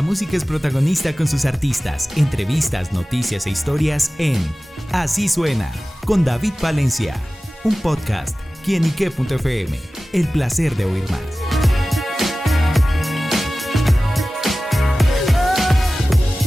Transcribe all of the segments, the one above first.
La música es protagonista con sus artistas, entrevistas, noticias e historias en Así Suena, con David Valencia, un podcast, quienique.fm, el placer de oír más.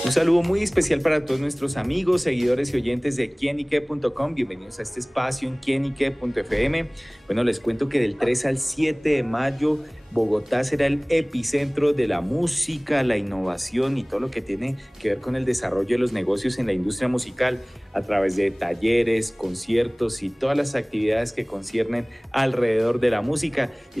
Un saludo muy especial para todos nuestros amigos, seguidores y oyentes de quienique.com. Bienvenidos a este espacio en quienique.fm. Bueno, les cuento que del 3 al 7 de mayo Bogotá será el epicentro de la música, la innovación y todo lo que tiene que ver con el desarrollo de los negocios en la industria musical a través de talleres, conciertos y todas las actividades que conciernen alrededor de la música. Y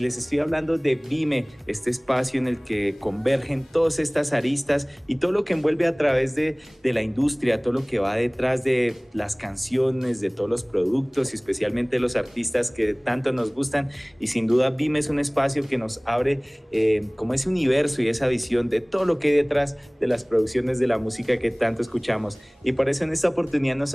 les estoy hablando de Vime, este espacio en el que convergen todas estas aristas y todo lo que envuelve a través de, de la industria, todo lo que va detrás de las canciones, de todos los productos y especialmente los artistas que tanto nos gustan. Y sin duda Vime es un espacio que nos abre eh, como ese universo y esa visión de todo lo que hay detrás de las producciones de la música que tanto escuchamos. Y por eso en esta oportunidad nos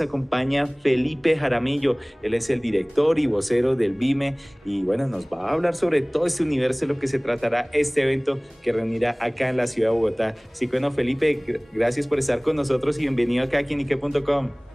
acompaña Felipe Jaramillo. Él es el director y vocero del BIME y bueno, nos va a hablar sobre todo este universo de lo que se tratará este evento que reunirá acá en la ciudad de Bogotá. Así que bueno, Felipe, gracias por estar con nosotros y bienvenido acá a Quinique.com.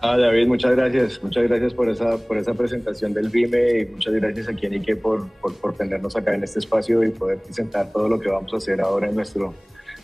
Ah, David, muchas gracias. Muchas gracias por esa, por esa presentación del BIME y muchas gracias a Ike por, por, por tenernos acá en este espacio y poder presentar todo lo que vamos a hacer ahora en nuestro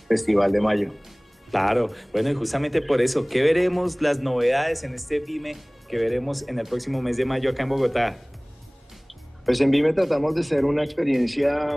Festival de Mayo. Claro, bueno, y justamente por eso, ¿qué veremos las novedades en este BIME que veremos en el próximo mes de mayo acá en Bogotá? Pues en BIME tratamos de ser una experiencia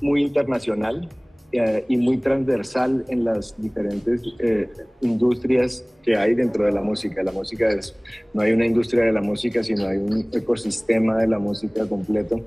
muy internacional. Eh, y muy transversal en las diferentes eh, industrias que hay dentro de la música. La música es, no hay una industria de la música, sino hay un ecosistema de la música completo.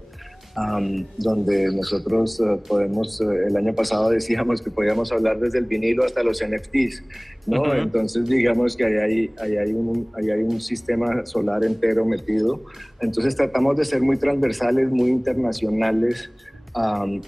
donde nosotros eh, podemos, el año pasado decíamos que podíamos hablar desde el vinilo hasta los NFTs, ¿no? Entonces digamos que ahí hay, ahí, hay un, ahí hay un sistema solar entero metido. Entonces tratamos de ser muy transversales, muy internacionales,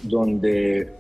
donde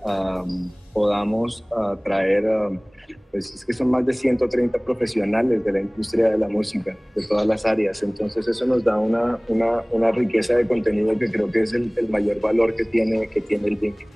podamos uh, traer, pues es que son más de 130 profesionales de la industria de la música, de todas las áreas. Entonces eso nos da una, una, una riqueza de contenido que creo que es el, el, mayor valor que tiene, que tiene el BIME.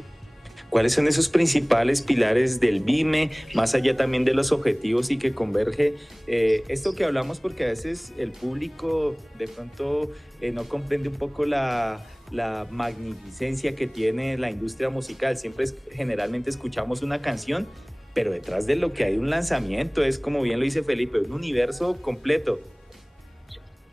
¿Cuáles son esos principales pilares del BIME, más allá también de los objetivos y que converge? Eh, esto que hablamos porque a veces el público de pronto eh, no comprende un poco la, la magnificencia que tiene la industria musical. Siempre es, generalmente escuchamos una canción, pero detrás de lo que hay un lanzamiento es, como bien lo dice Felipe, un universo completo.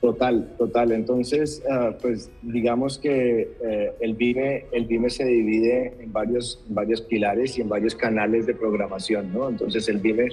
Total, total. Entonces, uh, pues digamos que uh, el, BIME, el BIME se divide en varios, varios pilares y en varios canales de programación, ¿no? Entonces, el BIME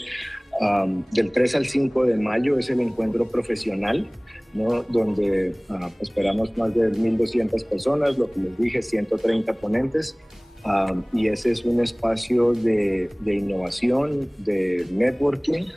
um, del 3 al 5 de mayo es el encuentro profesional, ¿no? Donde uh, esperamos más de 1.200 personas, lo que les dije, 130 ponentes. y ese es un espacio de, de innovación, de networking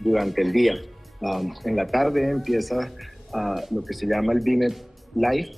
durante el día. Um, en la tarde empieza uh, lo que se llama el Live,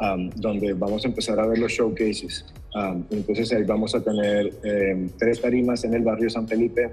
um, donde vamos a empezar a ver los showcases. Um, entonces ahí vamos a tener em, tres tarimas en el barrio San Felipe.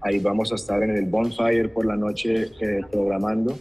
Ahí vamos a estar en el Bonfire por la noche eh, programando.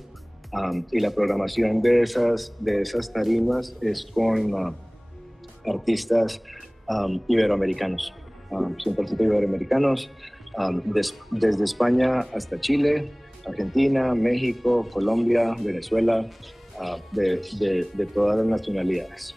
y la programación de esas, de esas tarimas es con uh, artistas iberoamericanos, 100% iberoamericanos, desde España hasta Chile, Argentina, México, Colombia, Venezuela, ah, de, de, todas las nacionalidades.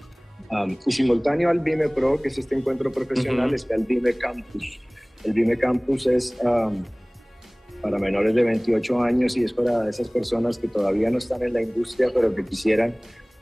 Y simultáneo al BIME Pro, que es este encuentro profesional, está el BIME Campus. El BIME Campus es para menores de 28 años y es para esas personas que todavía no están en la industria, pero que quisieran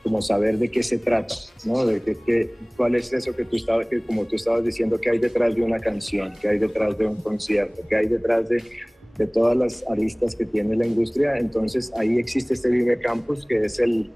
como saber de qué se trata, ¿no? De qué, cuál es eso que tú estabas, que como tú estabas diciendo, que hay detrás de una canción, que hay detrás de un concierto, que hay detrás de de todas las aristas que tiene la industria. Entonces ahí existe este Vive Campus, que es el,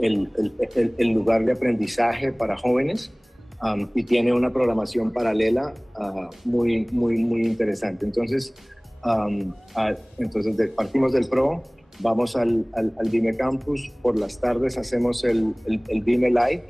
el, lugar de aprendizaje para jóvenes um, y tiene una programación paralela uh, muy, muy, muy interesante. Entonces, um, entonces partimos del PRO, vamos al, al, al, Campus, por las tardes hacemos el, el, el Live,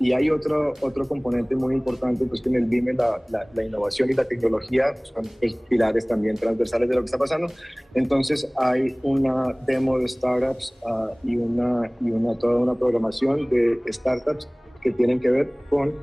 y hay otro, otro componente muy importante, pues que en el BIME la, la, innovación y la tecnología son pues, pilares también transversales de lo que está pasando. Entonces hay una demo de startups ah, y, una, y una, toda una programación de startups que tienen que ver con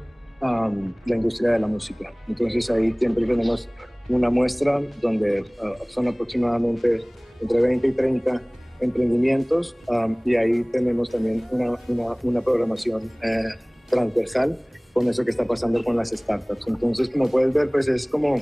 la industria de la música. Entonces ahí siempre tenemos una muestra donde ah, son aproximadamente entre 20 y 30 emprendimientos y ahí tenemos también una, una, programación eh, transversal con eso que está pasando con las startups. Entonces, como puedes ver, pues es como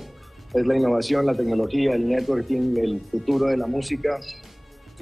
es la innovación, la tecnología, el networking, el futuro de la música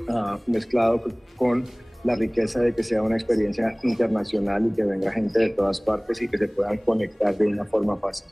ah, mezclado con la riqueza de que sea una experiencia internacional y que venga gente de todas partes y que se puedan conectar de una forma fácil.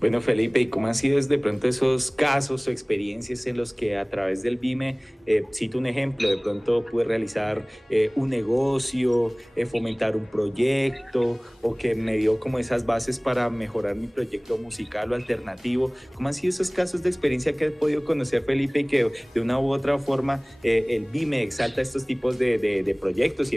Bueno, Felipe, ¿y cómo han sido de pronto esos casos o experiencias en los que a través del BIME, eh, cito un ejemplo, de pronto pude realizar eh, un negocio, eh, fomentar un proyecto o que me dio como esas bases para mejorar mi proyecto musical o alternativo? ¿Cómo han sido esos casos de experiencia que he podido conocer, Felipe, y que de una u otra forma el BIME exalta estos tipos de, de proyectos y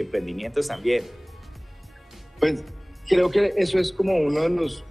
emprendimientos también? Pues creo que eso es como uno de los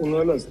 uno de los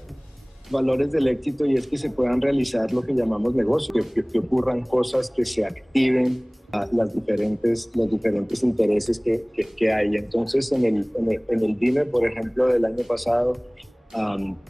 valores del éxito y es que se puedan realizar lo que llamamos negocios, que, ocurran cosas que se activen a las diferentes, los diferentes intereses que, que, hay. Entonces, en el, en el, DIME, por ejemplo, del año pasado,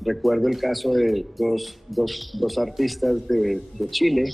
recuerdo el caso de dos, dos, dos artistas de, de Chile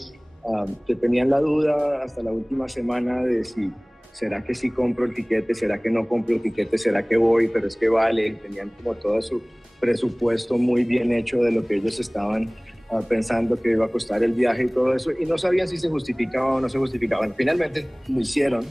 que tenían la duda hasta la última semana de si ¿será que sí compro el tiquete? ¿Será que no compro el tiquete? ¿Será que voy? Pero es que vale. Tenían como toda su, presupuesto muy bien hecho de lo que ellos estaban ah, pensando que iba a costar el viaje y todo eso, y no sabían si se justificaba o no se justificaba. Finalmente lo hicieron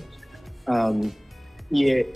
y eh,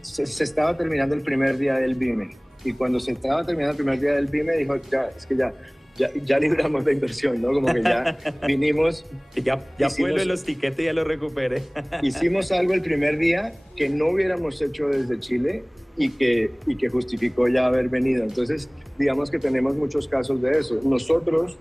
se, estaba terminando el primer día del BIME. Y cuando se estaba terminando el primer día del BIME, dijo, ya, es que ya, ya, ya libramos la inversión, ¿no? Como que ya vinimos. ya ya de los tiquetes, ya lo recuperé. hicimos algo el primer día que no hubiéramos hecho desde Chile y que, y que justificó ya haber venido. Entonces, digamos que tenemos muchos casos de eso. Nosotros,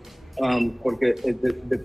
porque eh,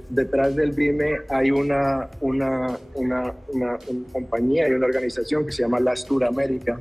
detrás del BIME hay una, una, una, una, compañía y una organización que se llama Lastur América,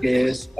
que es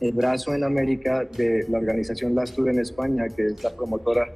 el brazo en América de la organización Lastur en España, que es la promotora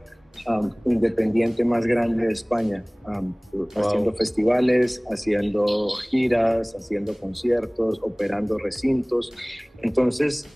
independiente más grande de España, haciendo festivales, haciendo giras, haciendo conciertos, operando recintos. Entonces,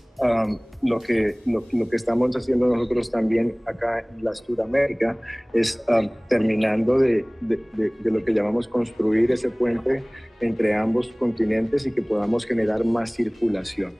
lo, que, lo, que estamos haciendo nosotros también acá en la Sudamérica es terminando de, de, de, lo que llamamos construir ese puente entre ambos continentes y que podamos generar más circulación.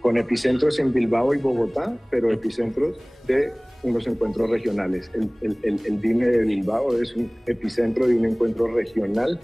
Con epicentros en Bilbao y Bogotá, pero epicentros de unos encuentros regionales. El, el, de Bilbao es un epicentro de un encuentro regional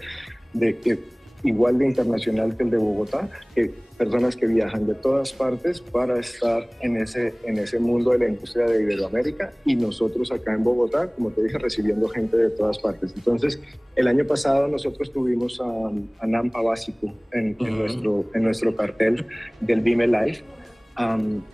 de que igual de internacional que el de Bogotá, que personas que viajan de todas partes para estar en ese, en ese mundo de la industria de Iberoamérica y nosotros acá en Bogotá, como te dije, recibiendo gente de todas partes. Entonces, el año pasado nosotros tuvimos a, a Nampa Básico en, en, nuestro, en nuestro cartel del Dime Live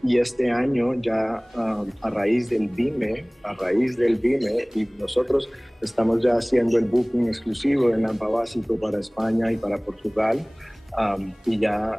y este año ya a raíz del BIME, a raíz del BIME, y nosotros estamos ya haciendo el booking exclusivo de Nampa Básico para España y para Portugal. y ya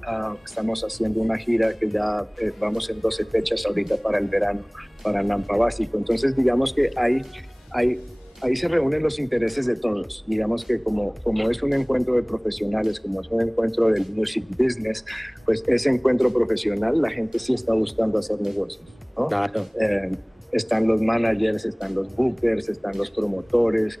estamos haciendo una gira que ya eh, vamos en 12 fechas ahorita para el verano, para Nampa Básico. Entonces, digamos que hay, hay ahí se reúnen los intereses de todos. Digamos que como, como es un encuentro de profesionales, como es un encuentro del music business, pues ese encuentro profesional, la gente sí está buscando hacer negocios. Claro. Eh, están los managers, están los bookers, están los promotores,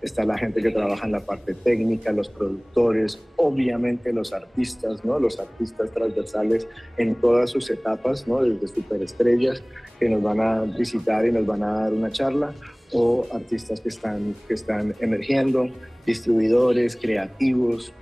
está la gente que trabaja en la parte técnica, los productores, obviamente los artistas, ¿no? Los artistas transversales en todas sus etapas, ¿no? Desde superestrellas que nos van a visitar y nos van a dar una charla o artistas que están, que están emergiendo, distribuidores, creativos.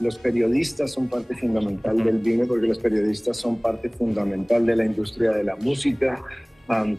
los periodistas son parte fundamental del BIME porque los periodistas son parte fundamental de la industria de la música.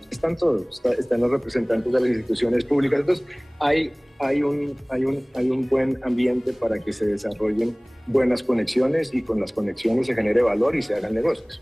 Están todos, están los representantes de las instituciones públicas. Entonces, hay, hay, un, hay, un, hay un buen ambiente para que se desarrollen buenas conexiones y con las conexiones se genere valor y se hagan negocios.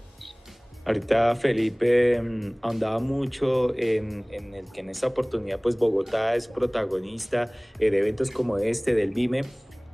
Ahorita Felipe mm, ahondaba mucho en, el que en esta oportunidad pues Bogotá es protagonista de eventos como este del BIME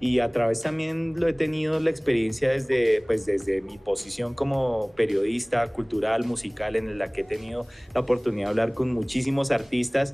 y a través también lo he tenido la experiencia desde, pues desde mi posición como periodista cultural, musical, en la que he tenido la oportunidad de hablar con muchísimos artistas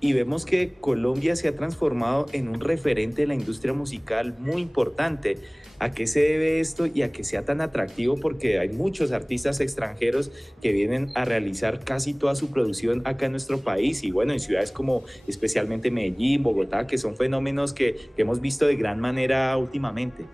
y vemos que Colombia se ha transformado en un referente de la industria musical muy importante. ¿A qué se debe esto y a que sea tan atractivo? Porque hay muchos artistas extranjeros que vienen a realizar casi toda su producción acá en nuestro país y bueno, en ciudades como especialmente Medellín, Bogotá, que son fenómenos que, hemos visto de gran manera últimamente.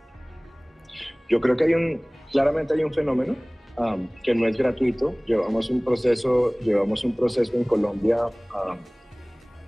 Yo creo que hay un, claramente hay un fenómeno um, que no es gratuito. Llevamos un proceso, llevamos un proceso en Colombia um,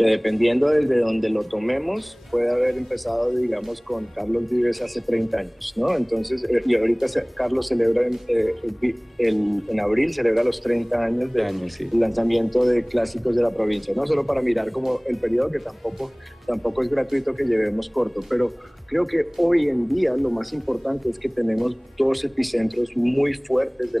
que dependiendo desde donde lo tomemos, puede haber empezado, digamos, con Carlos Vives hace 30 años, ¿no? Entonces, eh, y ahorita Carlos celebra, en, eh, en abril, celebra los 30 años del lanzamiento de clásicos de la provincia, no solo para mirar como el periodo que tampoco, tampoco es gratuito que llevemos corto, pero creo que hoy en día lo más importante es que tenemos dos epicentros muy fuertes de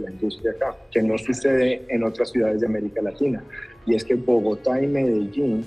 la industria acá, que no sucede en otras ciudades de América Latina, y es que Bogotá y Medellín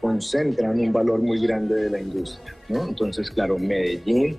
concentran un valor muy grande de la industria. ¿no? Entonces, claro, Medellín,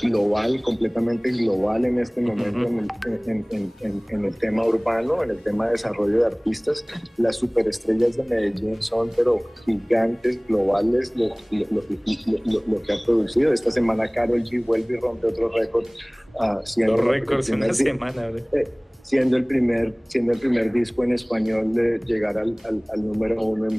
global, completamente global en este momento en, el, tema urbano, en el tema de desarrollo de artistas. Las superestrellas de Medellín son, pero gigantes, globales, lo, que ha producido. Esta semana Carol G vuelve y rompe otro récord. Uh, Dos récords en una semana. Eh, siendo el primer, siendo el primer disco en español de llegar al, al, número uno en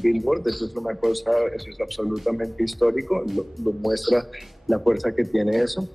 Billboard. Eso es una cosa, eso es absolutamente histórico, lo, muestra la fuerza que tiene eso.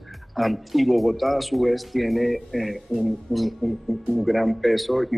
y Bogotá a su vez tiene eh, un, un, un, gran peso y,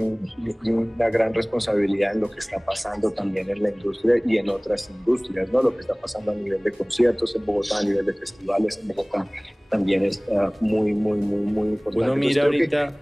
una gran responsabilidad en lo que está pasando también en la industria y en otras industrias, ¿no? Lo que está pasando a nivel de conciertos en Bogotá, a nivel de festivales en Bogotá, también es muy, muy, muy, muy importante. Uno mira ahorita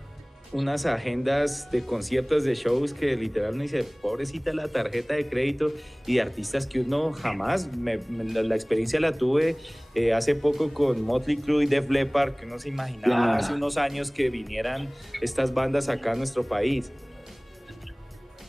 unas agendas de conciertos, de shows que literal no dice, pobrecita la tarjeta de crédito y de artistas que uno jamás, la, experiencia la tuve eh, hace poco con Motley Crue y Def Leppard, que uno se imaginaba hace unos años que vinieran estas bandas acá a nuestro país.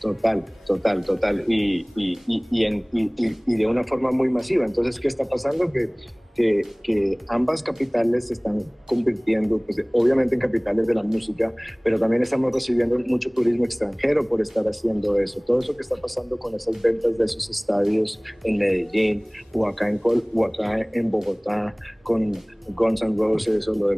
Total, total, total. Y, y, y, y, de una forma muy masiva. Entonces, ¿qué está pasando? Que que, ambas capitales se están convirtiendo, pues, obviamente en capitales de la música, pero también estamos recibiendo mucho turismo extranjero por estar haciendo eso. Todo eso que está pasando con esas ventas de esos estadios en Medellín o acá en, o acá en Bogotá con Guns N' Roses o lo de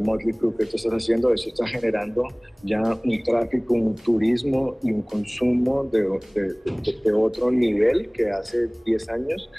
Motley Crue que estás haciendo, eso está generando ya un tráfico, un turismo y un consumo de, de, de otro nivel que hace 10 años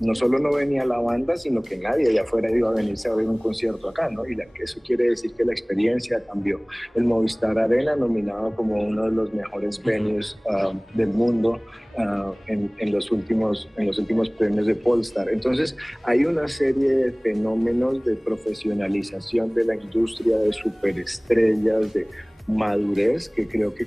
no solo no venía la banda, sino que nadie allá afuera iba a venirse a ver un concierto acá, ¿no? Y eso quiere decir que la experiencia cambió. El Movistar Arena, nominado como uno de los mejores venues ah, del mundo ah, en, en, los últimos, en los últimos premios de Polestar. Entonces, hay una serie de fenómenos de profesionalización de la industria, de superestrellas, de madurez, que creo que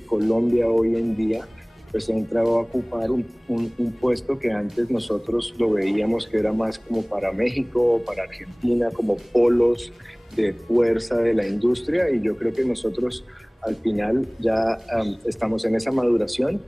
Colombia hoy en día pues ha entrado a ocupar un, un, puesto que antes nosotros lo veíamos que era más como para México, para Argentina, como polos de fuerza de la industria y yo creo que nosotros al final ya estamos en esa maduración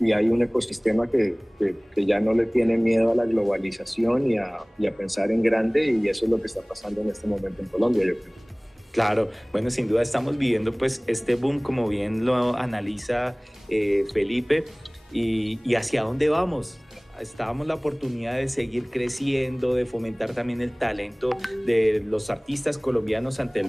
y hay un ecosistema que, que, ya no le tiene miedo a la globalización y a, y a pensar en grande y eso es lo que está pasando en este momento en Colombia, yo creo. Claro, bueno, sin duda estamos viviendo pues este boom, como bien lo analiza eh, Felipe, y, hacia dónde vamos. Estábamos la oportunidad de seguir creciendo, de fomentar también el talento de los artistas colombianos ante el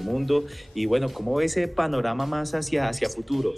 mundo. Y bueno, ¿cómo ve ese panorama más hacia, hacia futuro?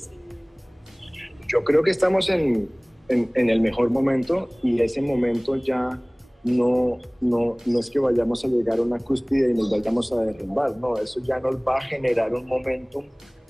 Yo creo que estamos en, en el mejor momento y ese momento ya no, no, no es que vayamos a llegar a una cúspide y nos vayamos a derrumbar, no, eso ya nos va a generar un momentum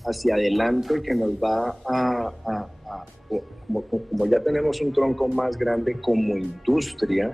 hacia adelante que nos va a, como, ya tenemos un tronco más grande como industria,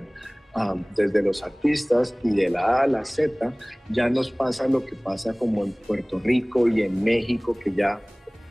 ah, desde los artistas y de la A a la Z, ya nos pasa lo que pasa como en Puerto Rico y en México, que ya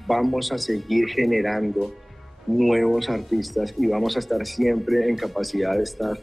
vamos a seguir generando nuevos artistas y vamos a estar siempre en capacidad de estar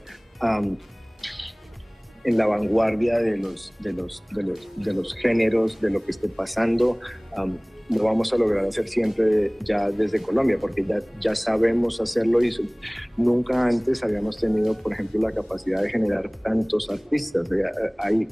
en la vanguardia de los, de, los, de, los, de los géneros, de lo que esté pasando. lo vamos a lograr hacer siempre ya desde Colombia, porque ya, ya sabemos hacerlo y nunca antes habíamos tenido, por ejemplo, la capacidad de generar tantos artistas. Hay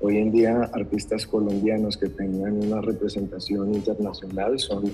hoy en día artistas colombianos que tengan una representación internacional, son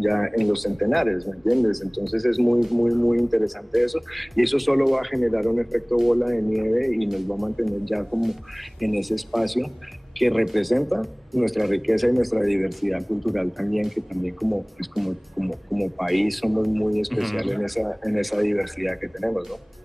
ya en los centenares, ¿me entiendes? Entonces es muy, muy, muy interesante eso y eso solo va a generar un efecto bola de nieve y nos va a mantener ya como en ese espacio que representa nuestra riqueza y nuestra diversidad cultural también, que también como, pues como, como, como país somos muy especiales en, esa, en esa diversidad que tenemos, ¿no?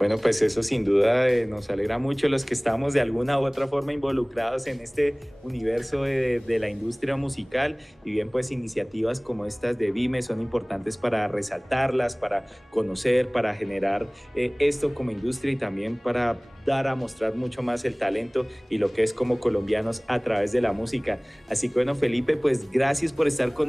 Bueno, pues eso sin duda eh, nos alegra mucho los que estamos de alguna u otra forma involucrados en este universo de, la industria musical. Y bien pues iniciativas como estas de Vime son importantes para resaltarlas, para conocer, para generar eh, esto como industria y también para dar a mostrar mucho más el talento y lo que es como colombianos a través de la música. Así que bueno, Felipe, pues gracias por estar con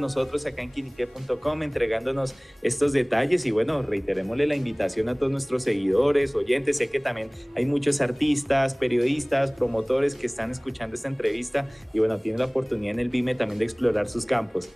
nosotros acá en quinique.com entregándonos estos detalles y bueno, reiterémosle la invitación a todos nuestros seguidores, oyentes. Sé que también hay muchos artistas, periodistas, promotores que están escuchando esta entrevista y bueno, tienen la oportunidad en el BIME también de explorar sus campos.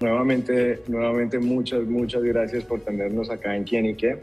Nuevamente, nuevamente muchas, muchas gracias por tenernos acá en Quienique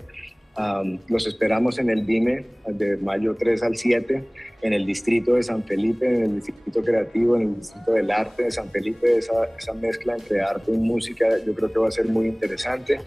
los esperamos en el BIME de mayo 3 al 7, en el distrito de San Felipe, en el distrito creativo, en el distrito del arte de San Felipe. Esa, esa mezcla entre arte y música yo creo que va a ser muy interesante.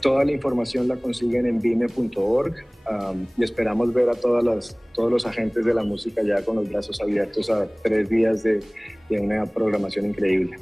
toda la información la consiguen en bime.org y esperamos ver a todas las, todos los agentes de la música ya con los brazos abiertos a tres días de, de una programación increíble.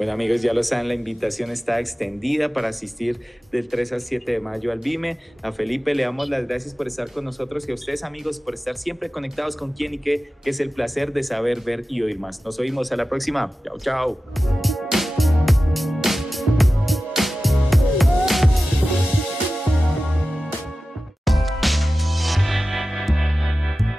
Bueno amigos, ya lo saben, la invitación está extendida para asistir del 3 al 7 de mayo al BIME. A Felipe le damos las gracias por estar con nosotros y a ustedes amigos por estar siempre conectados con quién y qué, que es el placer de saber, ver y oír más. Nos oímos a la próxima. Chao, chao.